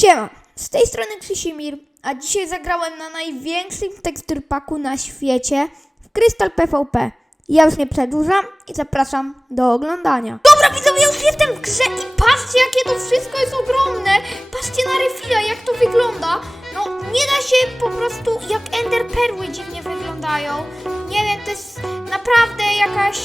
Siema, z tej strony Krzysimir, a dzisiaj zagrałem na największym teksturpaku na świecie w Crystal PvP. Ja już nie przedłużam i zapraszam do oglądania. Dobra widzowie, już jestem w grze i patrzcie jakie to wszystko jest ogromne. Patrzcie na refila, jak to wygląda. No nie da się po prostu, jak ender perły dziwnie wyglądają. Nie wiem, to jest naprawdę jakaś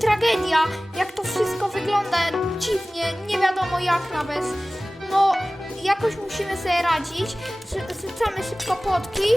tragedia, jak to wszystko wygląda dziwnie, nie wiadomo jak nawet. No, jakoś musimy sobie radzić. Rzucamy szybko potki.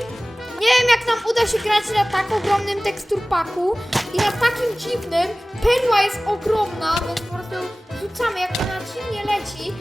Nie wiem, jak nam uda się grać na tak ogromnym teksturpaku i na takim dziwnym. Perła jest ogromna, więc po prostu rzucamy, jak ona dziwnie leci.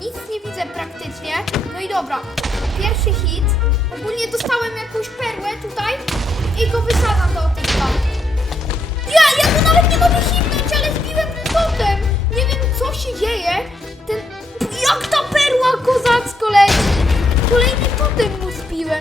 Nic nie widzę praktycznie. No i dobra, pierwszy hit. Ogólnie dostałem jakąś perłę tutaj i go wysadzam do tyka. Ja, ja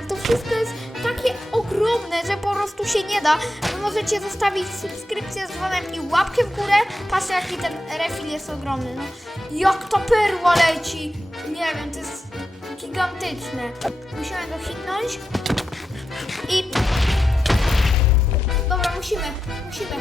To wszystko jest takie ogromne, że po prostu się nie da. No możecie zostawić subskrypcję z dzwonem i łapkę w górę. Patrzcie, jaki ten refil jest ogromny. No, jak ta perła leci. Nie wiem, to jest gigantyczne. Musimy go hitnąć. I Dobra, musimy, musimy.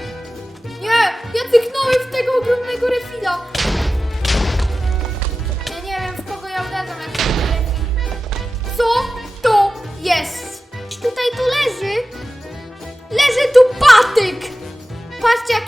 Nie, ja cyknąłem w tego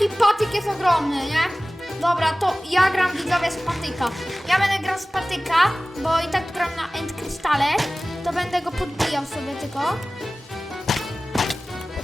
jaki patyk jest ogromny, nie? Dobra, to ja gram widzowie z patyka. Ja będę grał z patyka, bo i tak gram na end krystale. To będę go podbijał sobie tylko.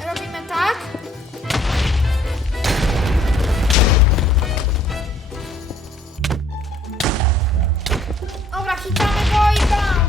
Robimy tak. Dobra, hitamy go i bam,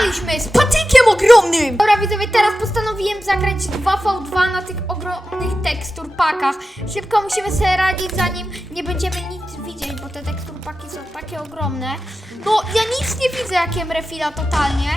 Wygraliśmy z patykiem ogromnym! Dobra widzowie, teraz postanowiłem zagrać 2v2 na tych ogromnych teksturpakach. Szybko musimy sobie radzić, zanim nie będziemy nic widzieć, bo te teksturpaki są takie ogromne. No, ja nic nie widzę, jakiem refila totalnie.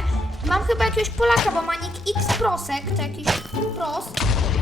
Mam chyba jakiegoś Polaka, bo ma nick X Prosek, to jakiś pros.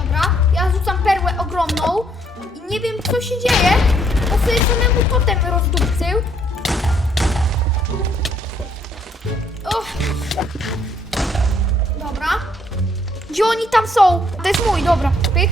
Dobra, ja rzucam perłę ogromną i nie wiem, co się dzieje. On sobie samemu totem rozdupcył. Gdzie oni tam są? To jest mój, dobra. Pyk.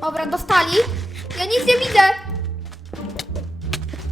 Dobra, dostali. Ja nic nie widzę.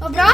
Dobra.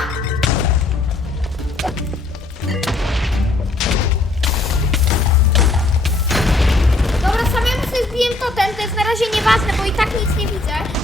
Dobra, samemu sobie zbiłem totem, to jest na razie nieważne, bo i tak nic nie widzę.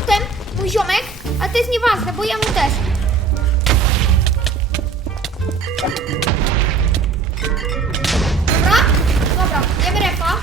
Potem, mój ziomek, ale to jest nieważne, bo ja mu też. Dobra, dobra, jemy refa.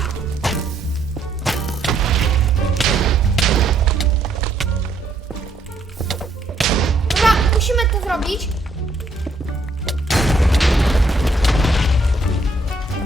Dobra, musimy to zrobić.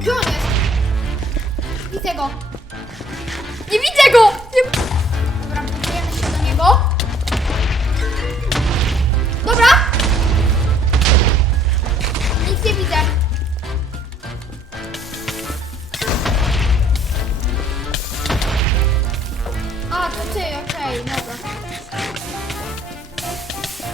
Gdzie on jest? Widzę go.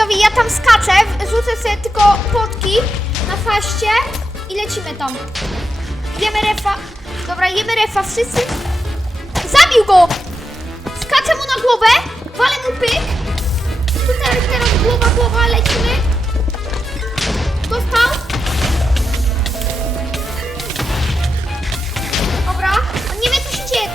Widzowie, ja tam skaczę. Rzucę sobie tylko potki na faście i lecimy tam. Jemy refa. Dobra, jemy refa. Wszyscy. Zabił go! Skaczę mu na głowę, walę mu pyk. głowa, lecimy.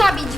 Jest!